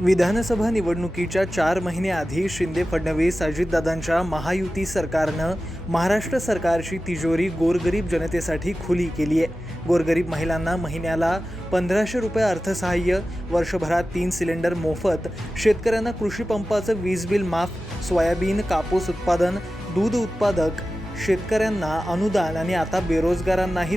विधानसभा निवडणुकीच्या चार महिन्याआधी शिंदे फडणवीस अजितदादांच्या महायुती सरकारनं महाराष्ट्र सरकारची तिजोरी गोरगरीब जनतेसाठी खुली केली आहे. गोरगरीब महिलांना महिन्याला पंधराशे रुपये अर्थसहाय्य वर्षभरात तीन सिलेंडर मोफत शेतकऱ्यांना कृषी पंपाचं वीज बिल माफ सोयाबीन कापूस उत्पादन दूध उत्पादक शेतकऱ्यांना अनुदान आणि आता बेरोजगारांनाही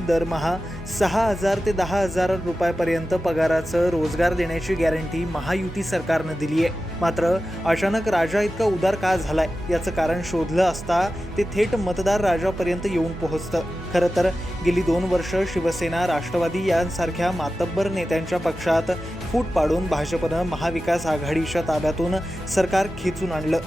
दरमहा सहा हजार ते दहा हजार रुपयापर्यंत पगाराचं रोजगार देण्याची गॅरंटी महायुती सरकारनं दिली आहे. मात्र अचानक राजा इतका उदार का झालाय याचं कारण शोधलं असता ते थेट मतदार राजापर्यंत येऊन पोहोचतं. खरं तर गेली दोन वर्ष शिवसेना राष्ट्रवादी यांसारख्या मातब्बर नेत्यांच्या पक्षात फूट पाडून भाजपनं महाविकास आघाडीच्या ताब्यातून सरकार खेचून आणलं.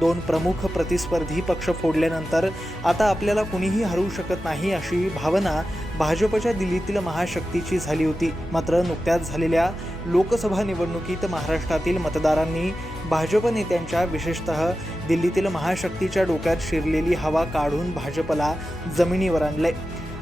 दोन प्रमुख प्रतिस्पर्धी पक्ष फोडल्यानंतर आता आपल्याला कुणीही हरवू शकत नाही अशी भावना भाजपच्या दिल्लीतील महाशक्तीची झाली होती. मात्र नुकत्याच झालेल्या लोकसभा निवडणुकीत महाराष्ट्रातील मतदारांनी भाजप नेत्यांच्या विशेषतः दिल्लीतील महाशक्तीच्या डोक्यात शिरलेली हवा काढून भाजपला जमिनीवर आणलंय.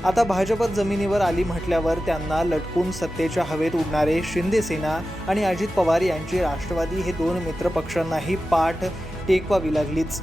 आता भाजपत जमिनीवर आली म्हटल्यावर त्यांना लटकून सत्तेच्या हवेत उडणारे शिंदे सेना आणि अजित पवार यांची राष्ट्रवादी हे दोन मित्र पक्षांनाही पाठ टेकवावी लागलीच.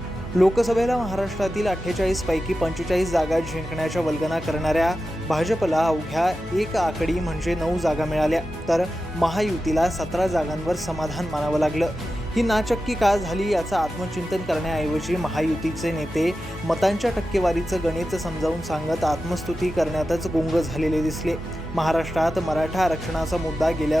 लोकसभेला महाराष्ट्रातील अठ्ठेचाळीसपैकी पंचेचाळीस जागा जिंकण्याच्या वल्गना करणाऱ्या भाजपला अवघ्या एक आकडी म्हणजे नऊ जागा मिळाल्या तर महायुतीला सतरा जागांवर समाधान मानावं लागलं. ही नाचक्की का झाली याचं आत्मचिंतन करण्याऐवजी महायुतीचे नेते मतांच्या टक्केवारीचं गणित समजावून सांगत आत्मस्तुती करण्यातच गुंग झालेले दिसले. महाराष्ट्रात मराठा आरक्षणाचा मुद्दा गेल्या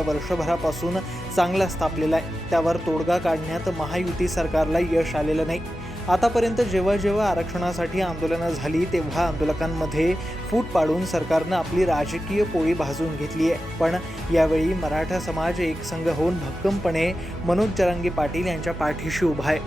वर्षभरापासून चांगला स्थापलेला आहे. त्यावर तोडगा काढण्यात महायुती सरकारला यश आलेलं नाही. आतापर्यंत जेव्हा जेव्हा आरक्षणासाठी आंदोलनं झाली तेव्हा आंदोलकांमध्ये फूट पाडून सरकारनं आपली राजकीय पोळी भाजून घेतली आहे. पण यावेळी मराठा समाज एकसंघ होऊन भक्कमपणे मनोज जरांगे पाटील यांच्या पाठीशी उभा आहे.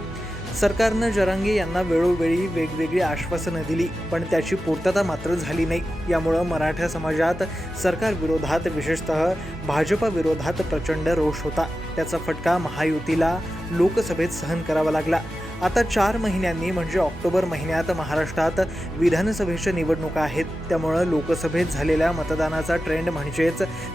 सरकारनं जरांगे यांना वेळोवेळी वेगवेगळी आश्वासनं दिली पण त्याची पूर्तता मात्र झाली नाही. यामुळं मराठा समाजात सरकारविरोधात विशेषतः भाजपाविरोधात प्रचंड रोष होता. त्याचा फटका महायुतीला लोकसभेत सहन करावा लागला. आता चार महिन्यांनी म्हणजे ऑक्टोबर महिन्यात महाराष्ट्रात विधानसभेच्या निवडणुका आहेत. त्यामुळं लोकसभेत झालेल्या मतदानाचा ट्रेंड म्हणजेच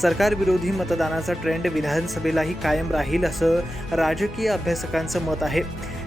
सरकारविरोधी मतदानाचा ट्रेंड विधानसभेलाही कायम राहील असं राजकीय अभ्यासकांचं मत आहे.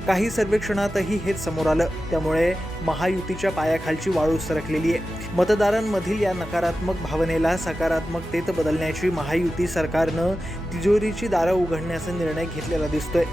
काही सर्वेक्षणातही हेच समोर आलं. त्यामुळे महायुतीच्या पायाखालची वाळू सरकलेली आहे. मतदारांमधील या नकारात्मक भावनेला सकारात्मकतेत बदलण्याची महायुती सरकारनं तिजोरीची दारं उघडण्याचा निर्णय घेतलेला दिसतोय.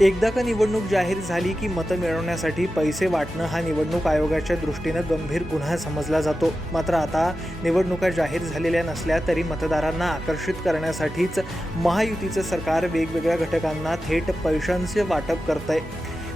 एकदा का निवडणूक जाहीर झाली की मतं मिळवण्यासाठी पैसे वाटणं हा निवडणूक आयोगाच्या दृष्टीनं गंभीर गुन्हा समजला जातो. मात्र आता निवडणुका जाहीर झालेल्या नसल्या तरी मतदारांना आकर्षित करण्यासाठीच महायुतीचं सरकार वेगवेगळ्या घटकांना थेट पैशांचे वाटप करतंय.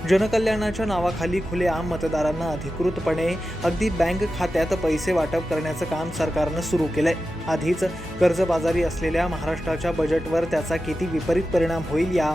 जनकल्याणाच्या नावाखाली खुलेआम मतदारांना अधिकृतपणे अगदी बँक खात्यात पैसे वाटप करण्याचं काम सरकारनं सुरू केलंय. आधीच कर्जबाजारी असलेल्या महाराष्ट्राच्या बजेटवर त्याचा किती विपरीत परिणाम होईल या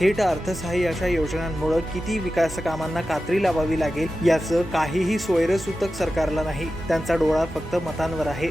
थेट अर्थसहाय्याच्या योजनांमुळे किती विकास कामांना कात्री लावावी लागेल याचं काहीही सोयरसूतक सरकारला नाही. त्यांचा डोळा फक्त मतांवर आहे.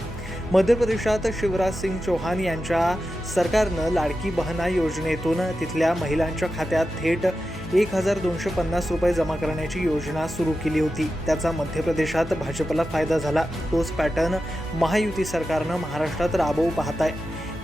मध्य प्रदेशात शिवराज सिंग चौहान यांच्या सरकारनं लाडकी बहना योजनेतून तिथल्या महिलांच्या खात्यात थेट एक हजार दोनशे पन्नास रुपये जमा करण्याची योजना सुरू केली होती. त्याचा मध्य प्रदेशात भाजपला फायदा झाला. तोच पॅटर्न महायुती सरकारनं महाराष्ट्रात राबवू पाहत आहे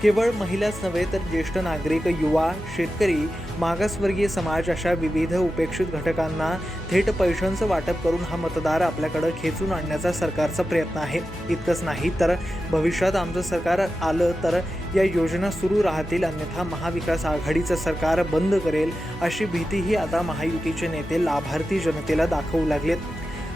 केवळ महिलाच नव्हे तर ज्येष्ठ नागरिक युवा शेतकरी मागासवर्गीय समाज अशा विविध उपेक्षित घटकांना थेट पैशांचं वाटप करून हा मतदार आपल्याकडं खेचून आणण्याचा सरकारचा प्रयत्न आहे. इतकंच नाही तर भविष्यात आमचं सरकार आलं तर या योजना सुरू राहतील अन्यथा महाविकास आघाडीचं सरकार बंद करेल अशी भीतीही आता महायुतीचे नेते लाभार्थी जनतेला दाखवू लागलेत.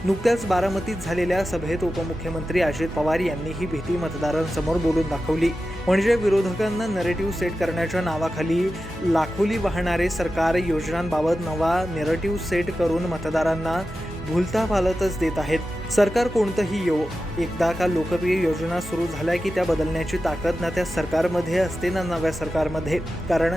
नुकत्याच बारामतीत झालेल्या सभेत उपमुख्यमंत्री अजित पवार यांनी ही भीती मतदारांसमोर बोलून दाखवली. म्हणजे विरोधकांना नरेटिव्ह सेट करण्याच्या नावाखाली लाखोली वाहणारे सरकार योजनांबाबत नवा नेरेटिव्ह सेट करून मतदारांना भुलता भालतच देत आहेत. सरकार कोणतंही येवो. एकदा का लोकप्रिय योजना सुरू झाल्या की त्या बदलण्याची ताकद ना त्या सरकारमध्ये असते ना नव्या सरकारमध्ये. कारण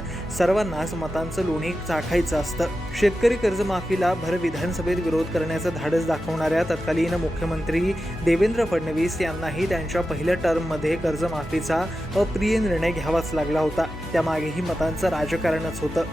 सर्वांनाच मतांचं लोणी चाखायचं असतं. शेतकरी कर्जमाफीला भर विधानसभेत विरोध करण्याचं धाडस दाखवणाऱ्या तत्कालीन मुख्यमंत्री देवेंद्र फडणवीस यांनाही त्यांच्या पहिल्या टर्ममध्ये कर्जमाफीचा अप्रिय निर्णय घ्यावाच लागला होता. त्यामागेही मतांचं राजकारणच होतं.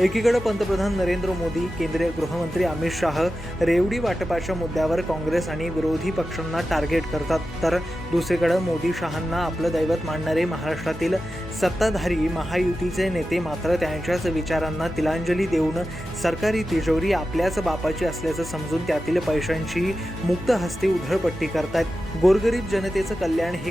एकीकडे पंतप्रधान नरेंद्र मोदी केंद्रीय गृहमंत्री अमित शाह रेवडी वाटपाच्या मुद्द्यावर काँग्रेस आणि विरोधी पक्षांना टार्गेट करतात तर दुसरीकडे मोदी शहांना आपलं दैवत मानणारे महाराष्ट्रातील सत्ताधारी महायुतीचे नेते मात्र त्यांच्याच विचारांना तिलांजली देऊन सरकारी तिजोरी आपल्याच बापाची असल्याचं समजून त्यातील पैशांची मुक्त हस्ती उधळपट्टी करतायत. गोरगरीब जनतेचं कल्याण हे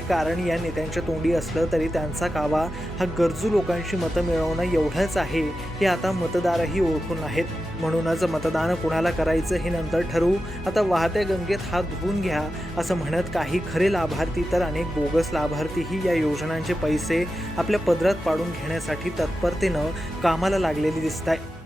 कारण या नेत्यांच्या तोंडी असलं तरी त्यांचा कावा हा गरजू लोकांची मतं मिळवणं एवढंच आहे हे आता मतदारही ओळखून आहेत म्हणूनच मतदान कुणाला करायचं हे नंतर ठरवू. आता वाहत्या गंगेत हात धुवून घ्या असं म्हणत काही खरे लाभार्थी तर अनेक बोगस लाभार्थीही या योजनांचे पैसे आपल्या पदरात पाडून घेण्यासाठी तत्परतेनं कामाला लागलेली दिसत आहे